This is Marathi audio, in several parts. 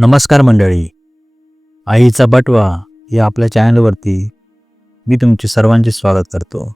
नमस्कार मंडळी. आईचा बटवा या आपल्या चॅनलवरती मी तुमचे सर्वांचे स्वागत करतो.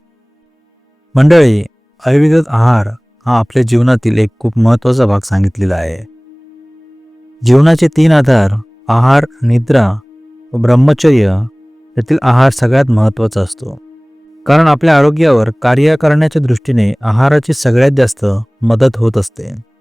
मंडळी आयुर्वेद आहार हा आपल्या जीवनातील एक खूप महत्त्वाचा भाग सांगितलेला आहे. जीवनाचे तीन आधार आहार निद्रा व ब्रह्मचर्य यातील आहार सगळ्यात महत्त्वाचा असतो. कारण आपल्या आरोग्यावर कार्य करण्याच्या दृष्टीने आहाराची सगळ्यात जास्त मदत होत असते.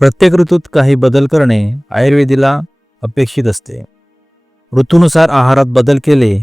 प्रत्येक ऋतूत काही बदल करणे आयुर्वेदीला अपेक्षित असते. ऋतूनुसार आहारात बदल केले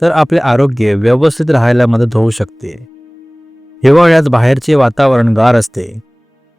तर आपले आरोग्य व्यवस्थित राहायला मदत होऊ शकते. हिवाळ्यात बाहेरचे वातावरण गार असते.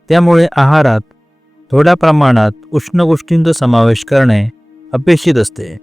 त्यामुळे आहारात थोड्या प्रमाणात उष्ण गोष्टींचा समावेश करणे अपेक्षित असते.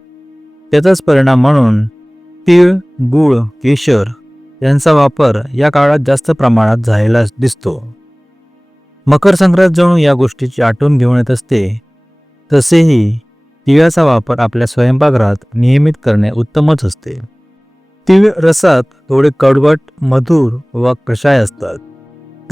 त्याचाच परिणाम म्हणून तीळ गूळ केशर यांचा वापर या काळात जास्त प्रमाणात झालेला दिसतो. मकर संक्रांत जणू या गोष्टीची आठवण घेऊन येत असते. तसेही तिव्याचा वापर आपल्या स्वयंपाकघरात नियमित करणे उत्तमच असते. तीळ रसात थोडे कडवट मधुर व कषाय असतात.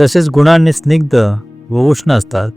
तसेच गुणांनी स्निग्ध व उष्ण असतात.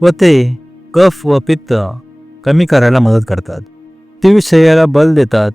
व ते कफ व पित्त कमी करायला मदत करतात. तीळ शरीराला बल देतात.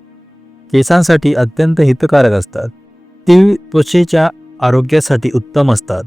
केसांसाठी अत्यंत हितकारक असतात. तीळ त्वचेच्या आरोग्यासाठी उत्तम असतात.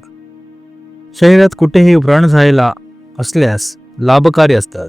शरीरात कुठेही व्रण झालेला असल्यास लाभकारी असतात.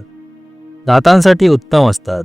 दातांसाठी उत्तम असतात.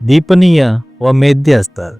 दीपनीय व मेद्य असतात.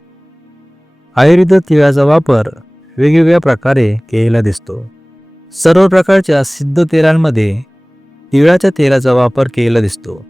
आयुर्वेद तिळाचा वापर वेगवेगळ्या प्रकारे केलेला दिसतो. सर्व प्रकारच्या सिद्ध तेलांमध्ये तिळाच्या तेलाचा वापर केलेला दिसतो.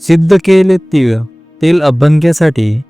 सिद्ध केलेले तीळ तेल अभंग्यासाठी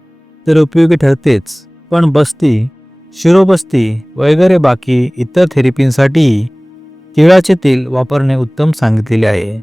तर उपयोगी ठरतेच पण बस्ती शिरोबस्ती वगैरे बाकी इतर थेरपींसाठी तिळाचे तेल वापरणे उत्तम सांगितलेले आहे.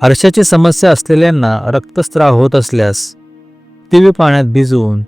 आरशाची समस्या असलेल्यांना रक्तस्राव होत असल्यास तिळ पाण्यात भिजवून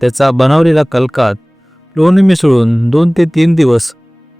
त्याचा बनवलेला कलकात लोणी मिसळून दोन ते तीन दिवस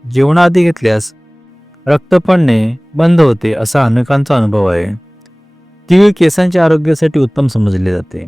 जेवणाआधी घेतल्यास रक्त पडणे बंद होते असा अनेकांचा अनुभव आहे. तिळ केसांच्या आरोग्यासाठी उत्तम समजले जाते.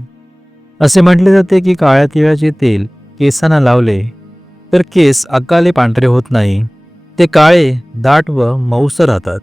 असे म्हटले जाते की काळ्या तिळाचे तेल केसांना लावले तर केस अकाले पांढरे होत नाही. ते काळे दाट व मऊसर राहतात.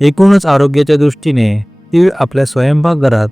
एकूणच आरोग्याच्या दृष्टीने तीळ आपल्या स्वयंपाकघरात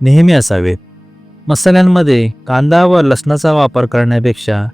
नेहमी असावेत. मसाल्यांमध्ये कांदा व लसणाचा वापर करण्यापेक्षा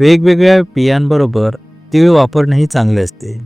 वेगवेगळ्या बियांबरोबर तीळ वापरणेही चांगले असते.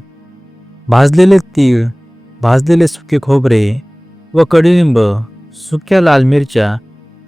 भाजलेले तीळ भाजलेले सुके खोबरे व कडुलिंब सुक्या लाल मिरच्या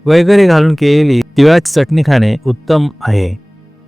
वगैरे घालून केलेली तिळाची चटणी खाणे उत्तम आहे.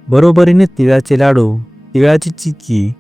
बरोबरीने तिळाचे लाडू तिळाची चिक्की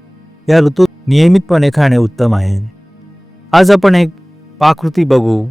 या ऋतूत नियमितपणे खाणे उत्तम आहे. आज आपण एक पाकृती बघू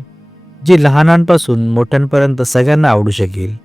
जी लहानांपासून मोठ्यांपर्यंत सगळ्यांना आवडू शकेल.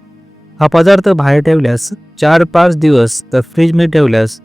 हा पदार्थ बाहेर ठेवल्यास चार पाच दिवस तर फ्रीजमध्ये ठेवल्यास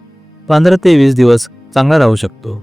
पंधरा ते वीस दिवस चांगला राहू शकतो.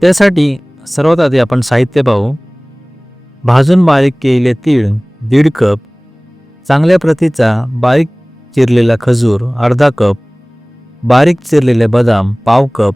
त्यासाठी सर्वात आधी आपण साहित्य पाहू. भाजून बारीक केलेले तीळ दीड कप चांगल्या प्रतीचा बारीक चिरलेला खजूर अर्धा कप बारीक चिरलेले बदाम पाव कप.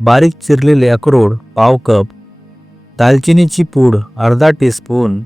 बारीक चिरलेले अक्रोड पाव कप. दालचिनीची पूड अर्धा टीस्पून.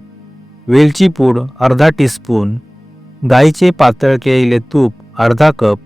वेलची पूड अर्धा टीस्पून. गाईचे पातळ केलेले तूप अर्धा कप.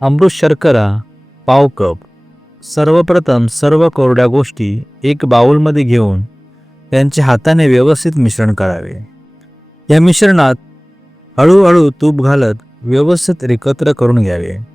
अमृत शर्करा पाव कप. सर्वप्रथम सर्व कोरड्या गोष्टी एक बाऊलमध्ये घेऊन त्यांचे हाताने व्यवस्थित मिश्रण करावे. या मिश्रणात हळूहळू तूप घालत व्यवस्थित एकत्र करून घ्यावे.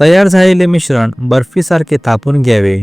तयार झालेले मिश्रण बर्फीसारखे थापून घ्यावे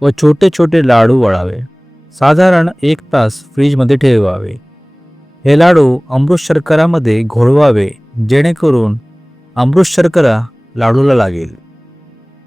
व छोटे छोटे लाडू वळावे. साधारण एक तास फ्रीजमध्ये ठेवावे. हे लाडू अमृत शर्करामध्ये घोळवावे जेणेकरून अमृत शर्करा लाडूला लागेल.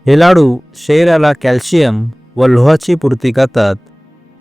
हे लाडू शरीराला कॅल्शियम व लोहाची पूर्ती करतात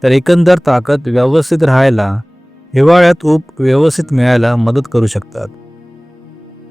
तर एकंदर ताकद व्यवस्थित राहायला हिवाळ्यात ऊब व्यवस्थित मिळायला मदत करू शकतात.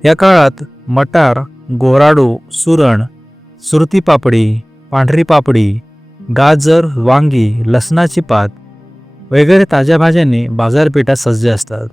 या काळात मटार गोराडू सुरण सुरती पापडी पांढरी पापडी गाजर वांगी लसणाची पात वगैरे ताज्या भाज्यांनी बाजारपेठा सज्ज असतात.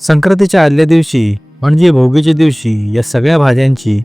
संक्रांतीच्या आदल्या दिवशी म्हणजे भोगीच्या दिवशी या सगळ्या भाज्यांची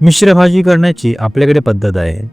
मिश्र भाजी करण्याची आपल्याकडे पद्धत आहे.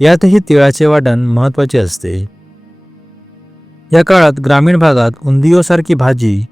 यातही तिळाचे वाटण महत्त्वाचे असते. या काळात ग्रामीण भागात उंदियोसारखी भाजी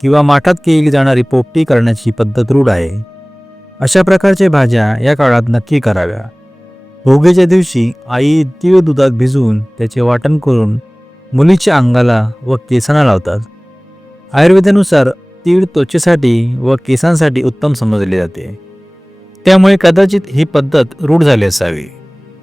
किंवा माठात केली जाणारी पोपटी करण्याची पद्धत रूढ आहे. अशा प्रकारच्या भाज्या या काळात नक्की कराव्या. भोगीच्या दिवशी आई तीळ दुधात भिजवून त्याचे वाटण करून मुलीच्या अंगाला व केसांना लावतात. आयुर्वेदानुसार तीळ त्वचेसाठी व केसांसाठी उत्तम समजले जाते. त्यामुळे कदाचित ही पद्धत रूढ झाली असावी.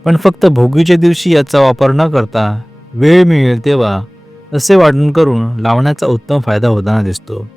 पण फक्त भोगीच्या दिवशी याचा वापर न करता वेळ मिळेल तेव्हा असे वाटण करून लावण्याचा उत्तम फायदा होताना दिसतो.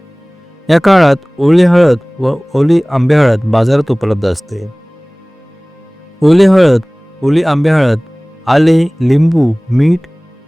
या काळात ओली हळद व ओली आंबे हळद बाजारात उपलब्ध असते. ओली हळद ओली आंबे हळद आले लिंबू मीठ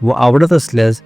व आवडत असल्यास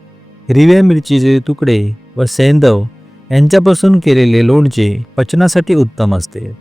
हिरव्या मिरचीचे तुकडे व सेंदव यांच्यापासून केलेले लोणचे पचनासाठी उत्तम असते.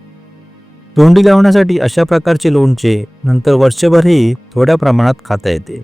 तोंडी लावण्यासाठी अशा प्रकारचे लोणचे नंतर वर्षभरही थोड्या प्रमाणात खाता येते.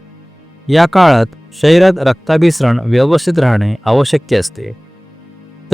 या काळात शरीरात रक्ताभिसरण व्यवस्थित राहणे आवश्यक असते.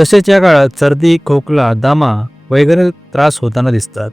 तसेच या काळात सर्दी खोकला दमा वगैरे त्रास होताना दिसतात.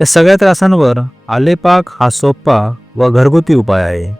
या सगळ्या त्रासांवर आलेपाक हा सोपा व घरगुती उपाय आहे.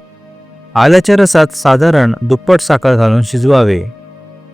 आल्याच्या रसात साधारण दुप्पट साखर घालून शिजवावे.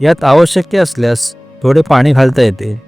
यात आवश्यक असल्यास थोडे पाणी घालता येते.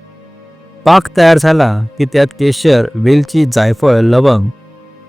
पाक तयार झाला की त्यात केशर वेलची जायफळ लवंग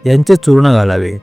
यांचे चूर्ण घालावे.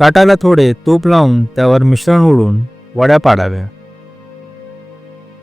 ताटाला थोडे तूप लावून त्यावर मिश्रण उडून वड्या पाडाव्या.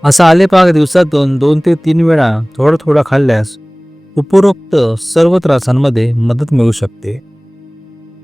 असा आलेपाक दिवसातून दोन ते तीन वेळा थोडा थोडा खाल्ल्यास उपरोक्त सर्व त्रासांमध्ये मदत मिळू शकते.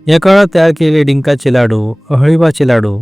या काळात तयार केलेले डिंकाचे लाडू अहळीबाचे लाडू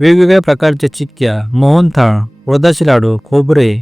वेगवेगळ्या प्रकारच्या चिक्क्या मोहनथाळ उडदाचे लाडू खोबरे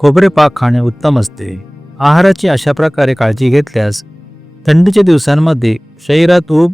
खोबरे पाक खाणे उत्तम असते. आहाराची अशा प्रकारे काळजी घेतल्यास थंडीच्या दिवसांमध्ये शरीरात ऊब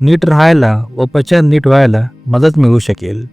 नीट राहायला व पचन नीट व्हायला मदत मिळू शकेल.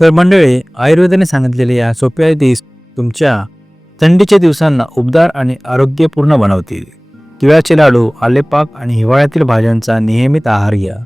तर मंडळी आयुर्वेदाने सांगितलेल्या या सोप्या दिस तुमच्या थंडीच्या दिवसांना उबदार आणि आरोग्यपूर्ण बनवतील. तिळाचे लाडू आलेपाक आणि हिवाळ्यातील भाज्यांचा नियमित आहार घ्या.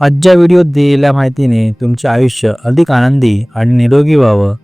आजच्या व्हिडिओत दिलेल्या माहितीने तुमचे आयुष्य अधिक आनंदी आणि निरोगी व्हावं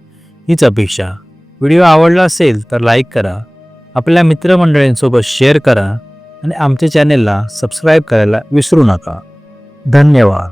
हीच अपेक्षा. व्हिडिओ आवडला असेल तर लाईक करा आपल्या मित्रमंडळींसोबत शेअर करा आणि आमच्या चॅनेलला सबस्क्राईब करायला विसरू नका. धन्यवाद.